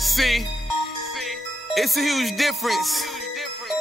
See, it's a huge difference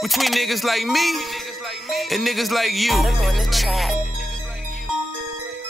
between niggas like me and niggas like you.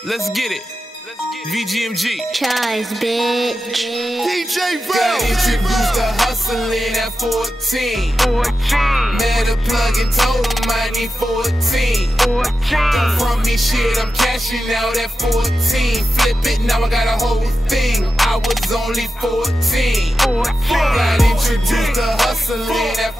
Let's get it. VGMG. Chize bitch. DJ Got introduced to hustling at 14. 14. Met a plug and told him I need 14. 14. from me shit, I'm cashing out at 14. Flip it, now I got a whole thing. I was only 14. 14. Got introduced to hustling at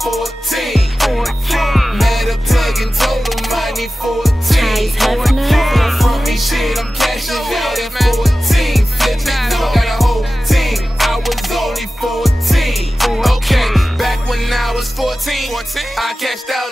14. 14. Met a plug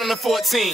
on the 14.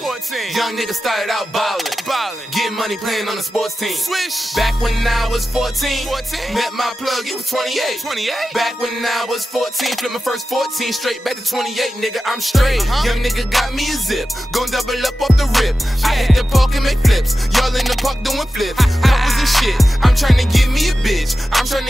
Young nigga started out ballin', ballin', getting money playing on the sports team. Swish. Back when I was 14, 14. met my plug, he was 28. 28. Back when I was 14, flipped my first 14, straight back to 28, nigga, I'm straight. Uh-huh. Young nigga got me a zip, gon' double up off the rip. I hit the park and make flips, y'all in the park doing flips.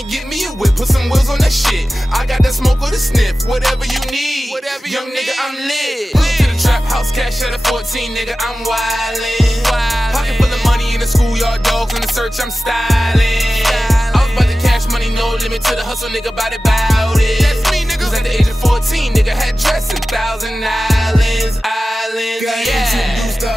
Get me a whip, put some wheels on that shit. I got that smoke or the sniff, whatever you need. Whatever Young nigga, I'm lit. Pull up to the trap house, cash out at 14, nigga, I'm wildin'. Pocket full of money in the schoolyard, dogs in the search, I'm styling. I was about to cash money, no limit to the hustle, nigga, bout it, bout it. That's me, nigga. Cause at the age of 14, nigga, had dress in Thousand Islands, islands. Got yeah. introduced to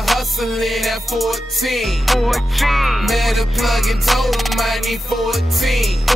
hustling at 14. 14. Met a plug and told him I need 14.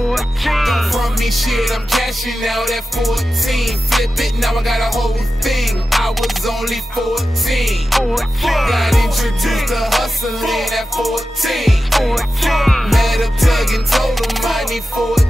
14. shit, I'm cashing out at 14. Flip it, now I got a whole thing. I was only 14. 14. Got introduced to hustling at 14. 14. Met a plug and told him I need 14.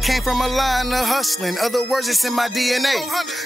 Came from a line of hustling. Other words, it's in my DNA.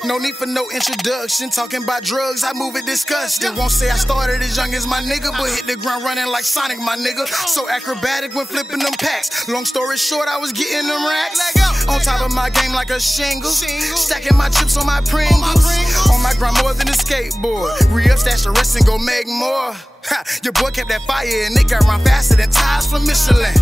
No need for no introduction. Talking about drugs, I move it disgusting. Won't say I started as young as my nigga, but hit the ground running like Sonic, my nigga. So acrobatic when flipping them packs. Long story short, I was getting them racks. On top of my game like a shingle. Stacking my chips on my Pringles. On my grind more than a skateboard. Re up, stash the rest and go make more. Ha, your boy kept that fire and it got run faster than tires from Michelin.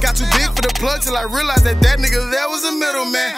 Got too big for the plug till I realized that that nigga there was a middleman.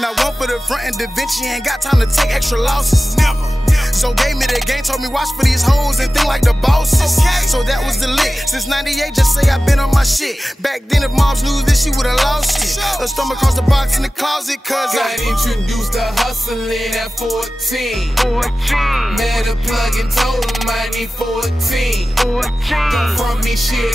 Now one for the front and Davinci ain't got time to take extra losses. Never. So gave me the game, told me watch for these hoes and think like the bosses. So that was the lick. Since 98, just say I've been on my shit. Back then, if moms knew this, she would've lost it. A storm across the box in the closet, cause Got I introduced to hustling at 14. 14. Met a plug and told him I need 14. 14. from me shit,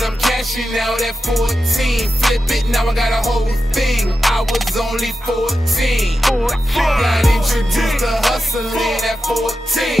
I'm cashing out at 14. Flip it, now I got a whole thing. I was only 14. 14. Got introduced to hustling at 14.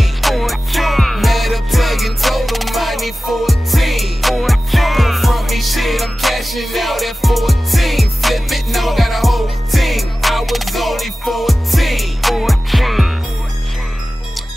Shit, I'm cashing out at 14. Flip it, now I got a whole team. I was only 14. 14.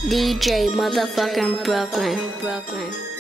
DJ motherfucking Brooklyn. Brooklyn.